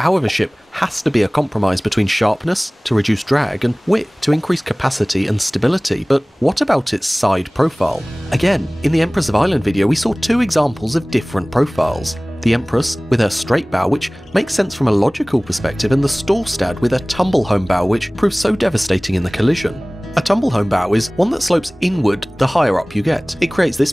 bow of a ship has to be a compromise between sharpness to reduce drag and width to increase capacity and stability, but what about its side profile? Again, in the Empress of Ireland video we saw two examples of different profiles. The Empress with her straight bow, which makes sense from a logical perspective, and the Storstad with a tumble home bow, which proves so devastating in the collision. A tumble home bow is one that slopes inward the higher up you get. It creates this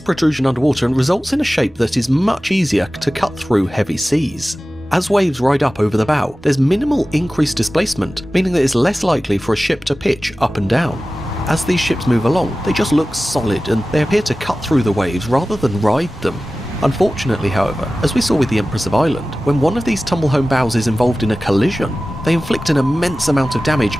protrusion underwater and results in a shape that is much easier to cut through heavy seas. As waves ride up over the bow, there's minimal increased displacement, meaning that it's less likely for a ship to pitch up and down. As these ships move along, they just look solid and they appear to cut through the waves rather than ride them. Unfortunately, however, as we saw with the Empress of Ireland, when one of these tumblehome bows is involved in a collision, they inflict an immense amount of damage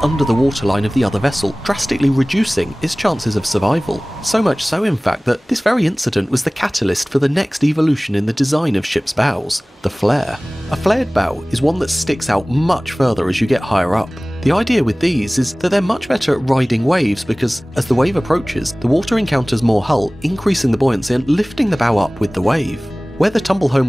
under the waterline of the other vessel, drastically reducing its chances of survival. So much so, in fact, that this very incident was the catalyst for the next evolution in the design of ships' bows, the flare. A flared bow is one that sticks out much further as you get higher up. The idea with these is that they're much better at riding waves because as the wave approaches, the water encounters more hull, increasing the buoyancy and lifting the bow up with the wave. Where the tumblehome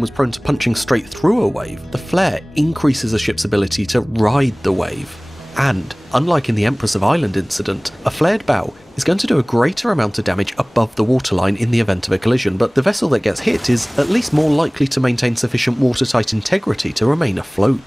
was prone to punching straight through a wave, the flare increases a ship's ability to ride the wave. And, unlike in the Empress of Ireland incident, a flared bow is going to do a greater amount of damage above the waterline in the event of a collision, but the vessel that gets hit is at least more likely to maintain sufficient watertight integrity to remain afloat.